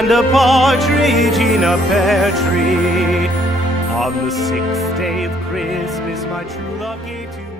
and a partridge in a pear tree. On the sixth day of Christmas, my true love gave to me